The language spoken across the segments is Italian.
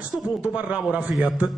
sto punto parliamo da Fiat.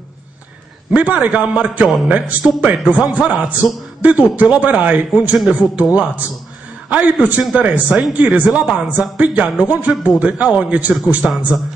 Mi pare che a Marchionne, stupendo fanfarazzo, di tutti gli operai non ce ne fotte un lazzo. A Ido ci interessa inchirisi la panza pigliando contributi a ogni circostanza.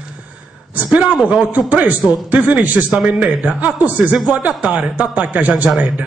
Speriamo che più presto ti finisce sta mennedda, a così se vuoi adattare t'attacca ciancianedda.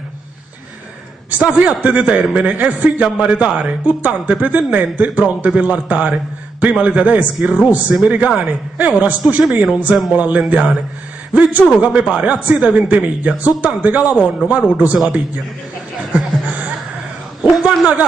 Sta Fiat di Termine è figlia a maritare, con tante pretendenti pronte per l'altare. Prima i tedeschi, i russi, i americani e ora sto cimino un semmola all'indiane. Vi giuro che mi pare a zita 20 miglia, su tante calavonno ma nudo se la piglia. un vanna ca...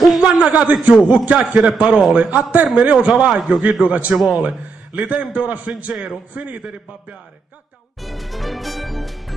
Un vannacate più, con chiacchiere e parole, a termine io travaglio, chi che ci vuole. Le tempi ora sincero, finite di babbiare.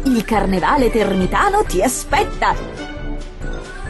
Il carnevale termitano ti aspetta!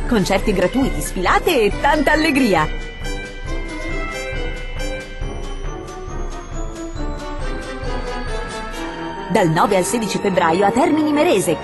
Concerti gratuiti, sfilate e tanta allegria! Dal 9 al 16 febbraio a Termini Merese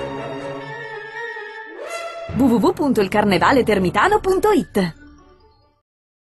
www.ilcarnevaletermitano.it